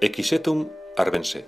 Equisetum arbense.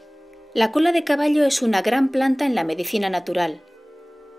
La cola de caballo es una gran planta en la medicina natural.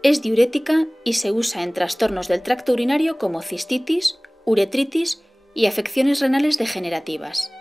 Es diurética y se usa en trastornos del tracto urinario como cistitis, uretritis y afecciones renales degenerativas.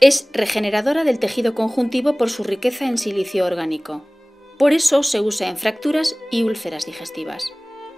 Es regeneradora del tejido conjuntivo por su riqueza en silicio orgánico. Por eso se usa en fracturas y úlceras digestivas.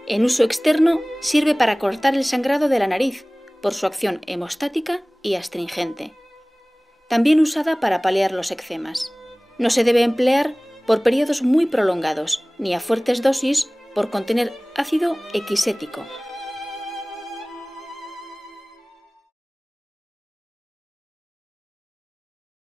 En uso externo sirve para cortar el sangrado de la nariz por su acción hemostática y astringente también usada para paliar los eczemas. No se debe emplear por periodos muy prolongados ni a fuertes dosis por contener ácido equisético,